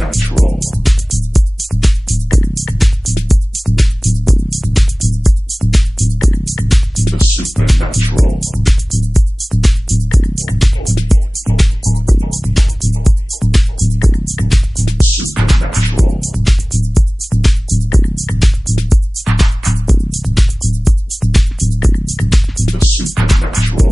supernatural.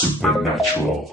Supernatural.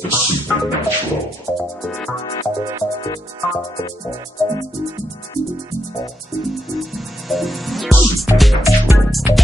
The supernatural. supernatural.